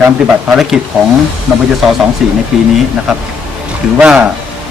การปฏิบัติภารกิจของนบยศ24 ในปีนี้นะครับ ถือว่า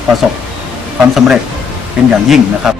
ประสบความสำเร็จเป็นอย่างยิ่งนะครับ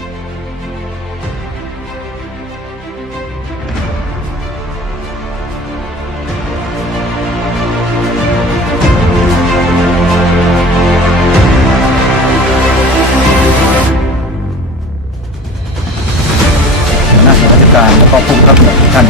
หน้าส่วนราชการและก็ผู้บังคับหน่วยทุกท่าน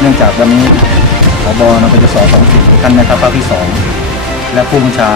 เนื่องจากวันนี้ บนปจสสองสิบท่านแม่ทัพภาคที่สองและผู้บัญชา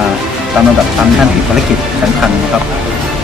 ตามลำดับชั้นท่านติดภารกิจสำคัญนะครับ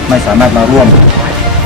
ไม่สามารถมาร่วม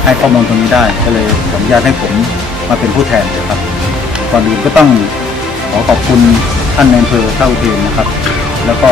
ให้ข้อมูลตรงนี้ได้ ก็เลยขออนุญาตให้ผมมาเป็นผู้แทนนะครับก่อนอื่นก็ต้องขอขอบคุณท่านในอำเภอท่าอุเทนนะครับ แล้วก็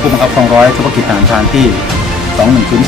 ผู้บังคับกองร้อยเฉพาะกิจทหารพรานที่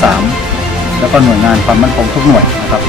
2103 แล้วก็หน่วยงานความมั่นคงทุกหน่วยนะครับ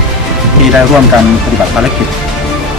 ที่ได้ร่วมกันปฏิบัติภารกิจ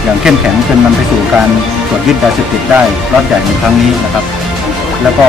อย่างเข้มแข็งจนนำไปสู่การตรวจยึดยาเสพติดได้รอดใหญ่ในครั้งนี้นะครับ แล้วก็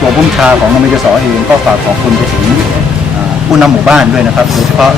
ตัวผู้ชาของนมยศเองก็ฝากขอบคุณไปถึงผู้นำหมู่บ้านด้วยนะครับโดยเฉพาะ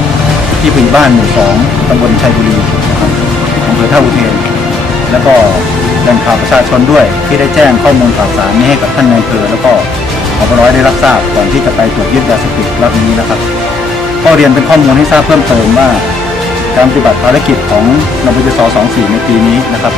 ที่ปีบ้านหมู่สองตำบลชัยบุรีนะครับอำเภอท่าอุเทนแล้วก็แหล่งข่าวประชาชนด้วยที่ได้แจ้งข้อมูลข่าวสารนี้ให้กับท่านนอำเภอแล้วก็ขอร้อยได้รับทราบก่อนที่จะไปตรวจยึดยาเสพติดรอบนี้นะครับ ก็เรียนเป็นข้อมูลให้ทราบเพิ่มเติมว่า การปฏิบัติภารกิจของนบจส24 ในปีนี้นะครับ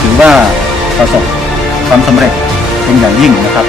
ถือว่าประสบความสำเร็จเป็นอย่างยิ่งนะครับ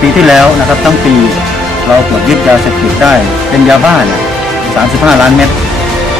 ปีที่แล้วนะครับทั้งปีเราตรวจยึดยาเสพติดได้เป็นยาบ้าเนี่ย35 ล้านเม็ด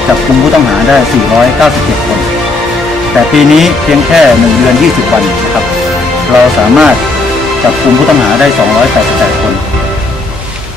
จับกลุ่มผู้ต้องหาได้ 497 คน แต่ปีนี้เพียงแค่ 1 เดือน 20 วันนะครับ เราสามารถจับกลุ่มผู้ต้องหาได้ 288 คน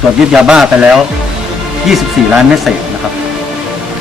ตรวจยึดยาบ้าไปแล้ว 24 ล้านเม็ดเศษนะครับ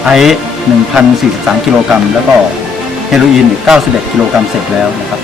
ไอ 1,043 กิโลกรัมแล้วก็เฮโรอีนอีก91 กิโลกรัมเสร็จแล้วนะครับ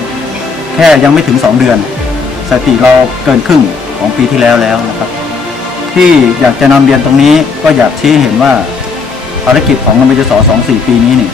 แค่ยังไม่ถึง 2 เดือน สติเราเกินครึ่งของปีที่แล้วแล้วนะครับ ที่อยากจะนำเรียนตรงนี้ก็อยากชี้เห็นว่าภารกิจของนบจส24 ปีนี้นี่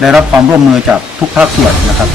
ได้รับความร่วมมือจากทุกภาคส่วนนะครับ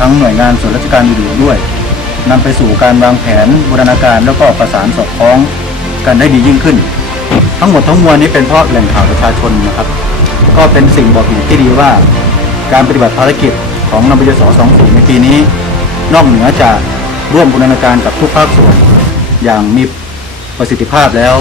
ทั้งหน่วยงานส่วนราชการอื่นๆด้วยนำไปสู่การวางแผนบูรณาการแล้วก็ประสานสอดคล้องกันได้ดียิ่งขึ้น ทั้งหมดทั้งมวลนี้เป็นเพราะแหล่งข่าวประชาชนนะครับ ก็เป็นสิ่งบอกเหตุที่ดีว่า การปฏิบัติภารกิจของนบยศ24ในปีนี้ นอกเหนือจากร่วมบูรณาการกับทุกภาคส่วน อย่างมีประสิทธิภาพแล้ว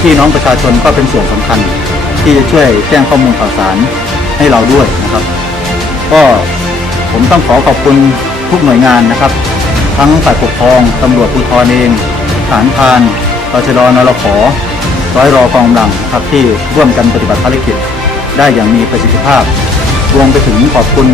พี่น้องประชาชนก็เป็นส่วนสำคัญ ที่จะช่วยแจ้งข้อมูลข่าวสารให้เราด้วยนะครับ ก็ผมต้องขอขอบคุณทุกหน่วยงานนะครับ ทั้งฝ่ายปกครองตำรวจภูธรเองฐานพานตชดนรขร้อยรอกองกำลังครับที่ร่วมกันปฏิบัติภารกิจ ได้อย่างมีประสิทธิภาพ รวมไปถึงขอบคุณ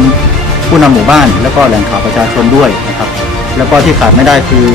ผู้นำหมู่บ้าน และก็แหล่งข่าวประชาชนด้วยนะครับ แล้วก็ที่ขาดไม่ได้คือ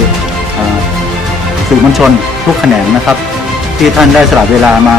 อสื่อมวลชนทุกแขนงนะครับ ที่ท่านได้สละเวลามา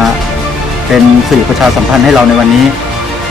เป็นสื่อประชาสัมพันธ์ให้เราในวันนี้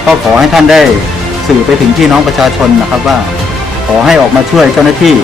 ก็ขอให้ท่านได้สื่อไปถึงพี่น้องประชาชนนะครับว่า ขอให้ออกมาช่วยเจ้าหน้าที่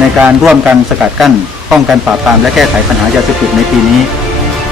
ในการร่วมกันสกัดกั้นป้องกันปราบปรามและแก้ไขปัญหายาเสพติดในปีนี้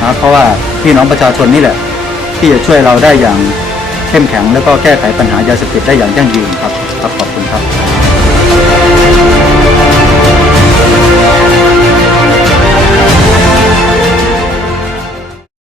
นะเพราะว่าพี่น้องประชาชนนี่แหละ ที่จะช่วยเราได้อย่างเข้มแข็ง และก็แก้ไขปัญหายาเสพติดได้อย่างยั่งยืนครับครับขอบคุณครับ